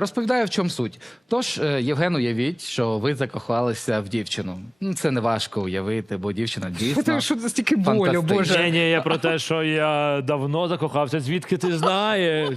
розповідаю, в чому суть. Тож, е, Євген, уявіть, що ви закохалися в дівчину. Ну, Це не важко уявити, бо дівчина дійсно. Це що це стільки болю, боже. Ні, ні, я про те, що я давно закохався. Звідки ти знаєш?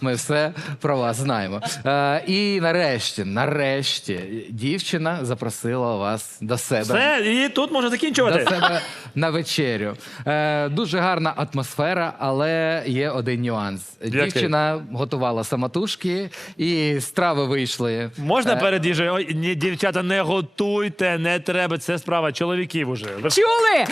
Ми все про вас знаємо. Е, і нарешті, нарешті, дівчина запросила вас до себе. Все, і тут можна До закінчувати. себе на вечерю. Е, дуже гарна атмосфера, але є один нюанс. Дівчина готувала самотужки, і страви вийшли. Можна перед їжею? Ой, ні, дівчата, не готуйте, не треба. Це справа чоловіків уже. Ви- Чули?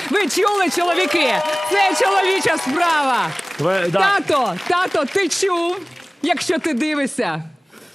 Ви чули, чоловіки? Це чоловіча справа. Ви- да. Тато, тато, ти чув? Якщо ти дивишся.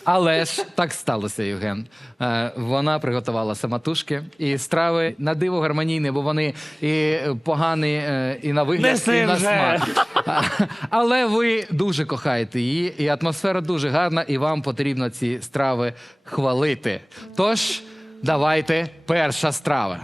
Але ж так сталося, Євген. Е, вона приготувала самотужки, і страви на диво гармонійні, бо вони і погані, е, і на вигляд, Неси і на вже. смак. А, Але ви дуже кохаєте її, і атмосфера дуже гарна, і вам потрібно ці страви хвалити. Тож, давайте перша страва.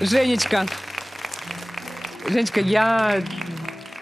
Женечка. Женечка, я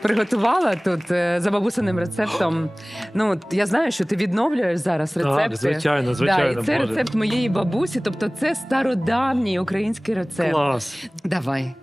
приготувала тут е, за бабусиним рецептом. Ну, я знаю, що ти відновлюєш зараз рецепти. звичайно, звичайно, Да, і це Боже. рецепт моєї бабусі, тобто це стародавній український рецепт. Клас. Давай.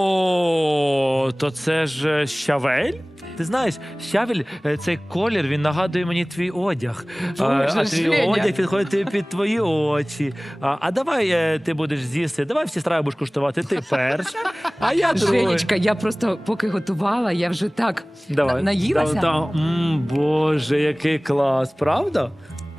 О, то це ж е, щавель? Ти знаєш, щавель, е, цей колір, він нагадує мені твій одяг. А, а твій одяг підходить під твої очі. А, а давай е, ти будеш з'їсти, давай всі страви будеш куштувати. Ти перша, а я другий. Женечка, я просто поки готувала, я вже так Давай. наїлася. Да, да. М, Боже, який клас, правда?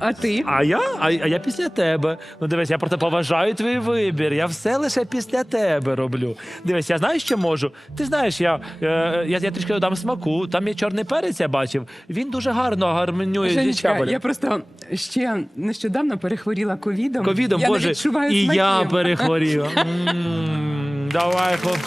А ти? А я? А, а я після тебе. Ну дивись, я просто поважаю твій вибір. Я все лише після тебе роблю. Дивись, я знаю, що можу. Ти знаєш, я, е, я, я трішки додам смаку. Там є чорний перець, я бачив. Він дуже гарно гармонює зі Женечка, я просто ще нещодавно перехворіла ковідом. Ковідом, я боже, не відчуваю і смаків. я перехворів. М, Давай, хлоп.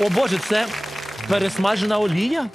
О Боже, це пересмажена олія?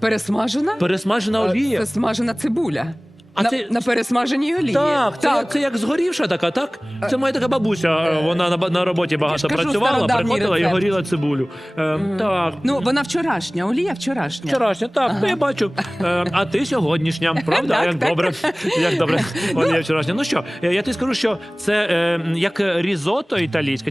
Пересмажена? Пересмажена олія. Це смажена цибуля. А на, це- на пересмаженій олії. Так, це, так. це як згорівша така, так? Це моя така бабуся. е, Вона на, на роботі багато кажу, працювала, приходила і рецепт. горіла цибулю. Е, Так. Ну, вона вчорашня, олія вчорашня. Вчорашня, так, ну, я бачу. Е, а ти сьогоднішня, правда? Так, як так. добре. Як добре. Олія вчорашня. Ну що, е, я тобі скажу, що це е, як різото італійське,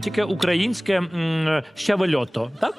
тільки українське м, щавельото. Так?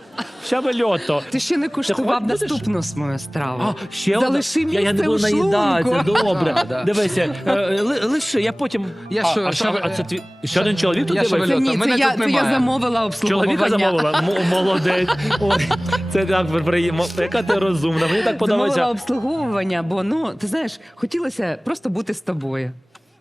Щавельото. Ти ще не куштував хоч будеш? наступну свою страву. А, ще одна. Залиши місце я, я не буду у наїдатися, добре. Да. Дивися, е, ли- лише я потім. Я а, що, а, що а це твій ще один чоловік тут Я дивиться? Ні, Мене це я, тут це я немає. замовила обслуговування. Чоловіка замовила. М- молодець. Ой, це так приємно. Яка ти розумна. Мені так Замовила подобається. обслуговування, бо ну ти знаєш, хотілося просто бути з тобою.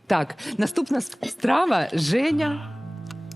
Так, наступна с- страва Женя.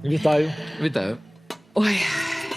Вітаю. Вітаю. Ой,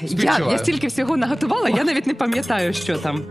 я, Співчуваю. я стільки всього наготувала, я навіть не пам'ятаю, що там.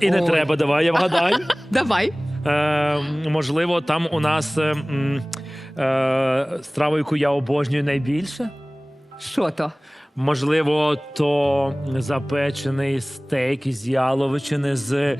І не Ой. треба, давай, я вгадаю. Давай. Е, можливо, там у нас е, е, страву, яку я обожнюю найбільше. Що то? Можливо, то запечений стейк із яловичини з е,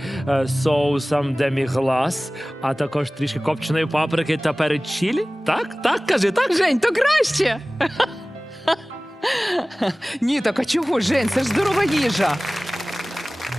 соусом деміглас, а також трішки копченої паприки та перець чілі. Так, так, кажи, так. Жень, то краще. Ні, так а чого, Жень? Це ж здорова їжа.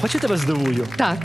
Хоч я тебе здивую. Так.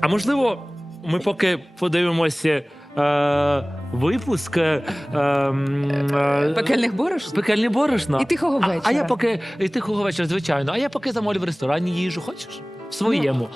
А можливо, ми поки подивимося е, випуск е, ем, е, Пекельних борошн? пекельні борошна. І тихого А, а я поки і тихого вечора, звичайно. А я поки замовлю в ресторані їжу. Хочеш? В своєму.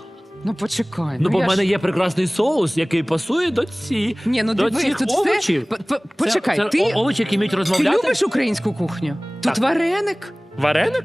Ну почекай. Ну, бо в мене ж- є прекрасний соус, який пасує до ці Ні, ну до дивись, цих тут овочів. все. Почекай, це, це ти, овочі, які вміють ти розмовляти. любиш українську кухню? Тут Так. вареник? Вареник?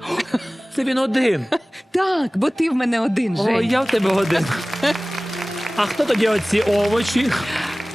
Це він один. Так, бо ти в мене один, О, я в тебе один. А хто тоді оці овочі?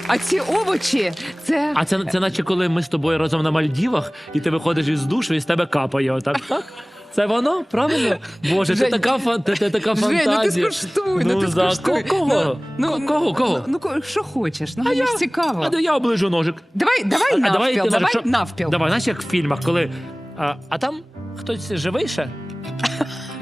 А ці овочі, це. А це, це наче коли ми з тобою разом на Мальдівах, і ти виходиш із душу, і з тебе капає отак, так? Це воно, правильно? Боже, це Жень, така, фан, це, це така Жень, ну ти скуштуй, ну, ти за- скуштуй. ко- Кого? Ну, кого? Кого? Ну, ну, що хочеш, ну мені ж цікаво. А де я оближу ножик. Давай, давай А навпіл, давай, ти що- навпіл. Давай, знаєш, як в фільмах, коли. А, а там хтось живий ще?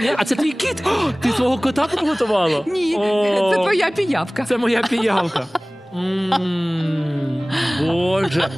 Е, а це твій кіт? О, Ти свого кота приготувала? Ні, О, це твоя піявка. Це моя піявка. М, Боже,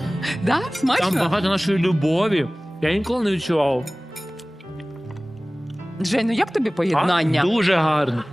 Да? Смачно? там багато нашої любові. Я ніколи не відчував. Джей, ну як тобі А? поєднання? Дуже гарно.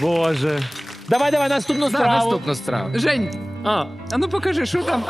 Боже. Давай, давай наступну Да, страву. наступну страву. Жень, А, а ну покажи, що там.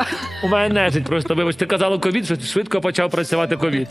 у мене нежить просто, вибач, ти казала ковід, що швидко почав працювати ковід.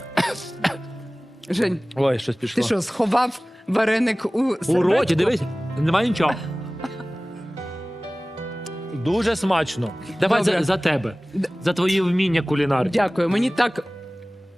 Жень, Ой, щось пішло. ти що, сховав вареник у У серветку? роті, дивись, немає нічого. Дуже смачно. Давай Добре. за, за тебе. За твої вміння кулінарні. Дякую, мені так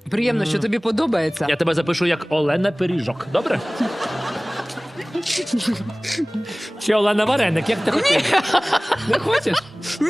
приємно, що тобі подобається. Я тебе запишу як Олена Пиріжок. Добре? Чи Олена Вареник, як ти хотів? Не хочеш? Ні,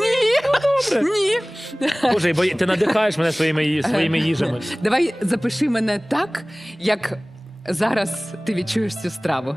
ні. Боже, бо ти надихаєш мене своїми, ї- своїми їжами. Давай запиши мене так, як зараз ти відчуєш цю страву.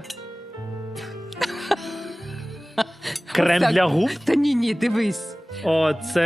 Крем Так. для губ. Та ні, ні, дивись. О, це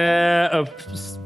е, Ой,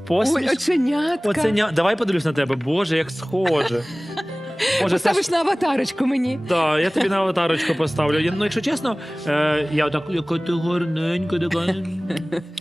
посмішка. оченятка. Оценя... Давай подивлюсь на тебе. Боже, як схоже. Боже, це Поставиш ж... на аватарочку мені. Да, я тобі на аватарочку поставлю. Я, ну, якщо чесно, е, я так, яка ти гарненька, така.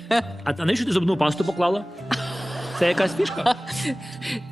А, а навіщо ти зубну пасту поклала? Це якась фішка?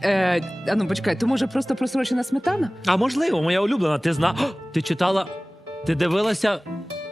Е, а ну почекай, то може просто просрочена сметана? А можливо, моя улюблена. Ти зна... О, Ти читала, ти дивилася,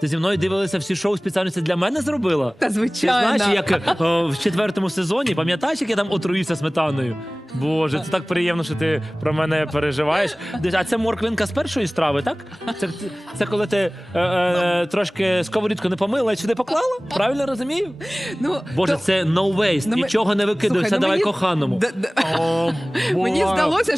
ти зі мною дивилася всі шоу спеціально це для мене зробила? Та Ти звичайно. знаєш, як е, в четвертому сезоні, пам'ятаєш, як я там отруївся сметаною? Боже, це так приємно, що ти про мене переживаєш. А це морквинка з першої страви, так? Це, це коли ти е, е, трошки сковорідку не помила і сюди поклала? Правильно розумію? Ну, Боже, то- це no waste, Ну, ми- нічого не Слухай, ну, давай мені- коханому. Д- д- О, Мені здалося,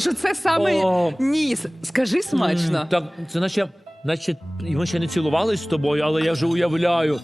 що це саме О. ніс. Скажи смачно. Так, це наче, наче ми ще не цілувались з тобою, але я вже уявляю,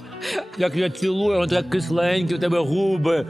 як я цілую, воно так кисленькі, у тебе губи,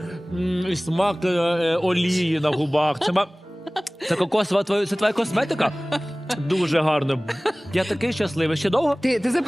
і смак е, е, олії на губах. Це, ма... це кокосова твоя, це твоя косметика? Дуже гарно. Я такий щасливий. Ще довго? Ти, ти зап...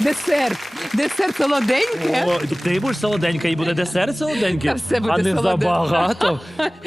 Десерт. Десерт солоденьке. О, ти будеш солоденька і буде десерт солоденький, Та все буде а не солоденьке. забагато.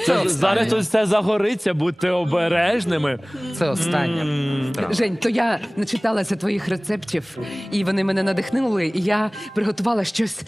Це, зараз тут все загориться, будьте обережними. Це страва. Жень, то я начиталася твоїх рецептів, і вони мене надихнули, і я приготувала щось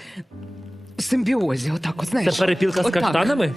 в симбіозі. Отак, от знаєш. Це перепілка з отак. каштанами?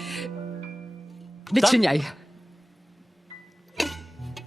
Відчиняй.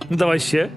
Ну, давай ще.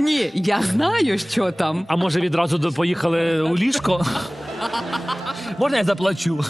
Ні, я знаю, що там. А може відразу до- поїхали у ліжко? Можна я заплачу?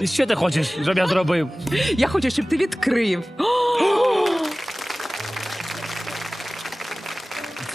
І що ти хочеш, щоб я зробив? Я хочу, щоб ти відкрив.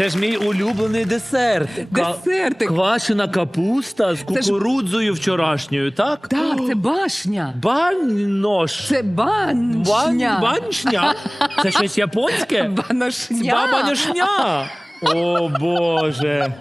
Це ж мій улюблений десерт. Ка- Десертик. Квашена капуста з ж- кукурудзою вчорашньою, так? Так, це башня. Банош. Це Бан... баншня. Баншня? Це щось японське? Баношня. Бабанюшня. О, Боже.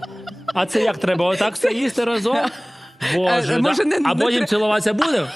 А це як треба? Отак все їсти разом? Боже, Е, може, да? не- а не потім тре- цілуватися буде?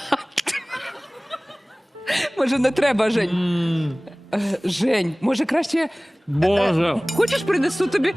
Може, не треба, Жень. Е, Жень, може краще. Боже. Хочеш принесу тобі?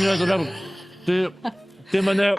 Ні, треба. Ти, ти мене.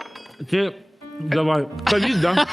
Ти. Давай. Ковід, да?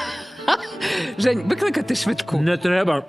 Жень, викликати швидку. Не треба.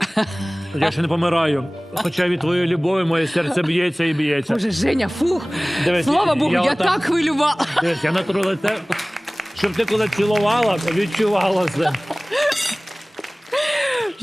Я ще не помираю. Хоча від твоєї любові моє серце б'ється і б'ється. Боже, Женя, фух. Дивись, Слава Богу, я я, отак- так хвилювала. Дивись, я натру лице, щоб ти коли цілувала, відчувала це.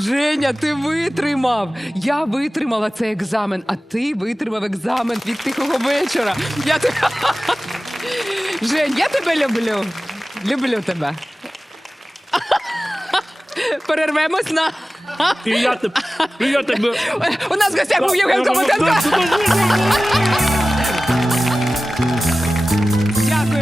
Женя, ти витримав. Я витримала цей екзамен, а ти витримав екзамен від тихого вечора. Я те... Жень, я тебе люблю. Люблю тебе. Перервемось на. І я тебе. І я тебе. У нас в гостях був Євген Комотенко.